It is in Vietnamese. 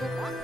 Wow!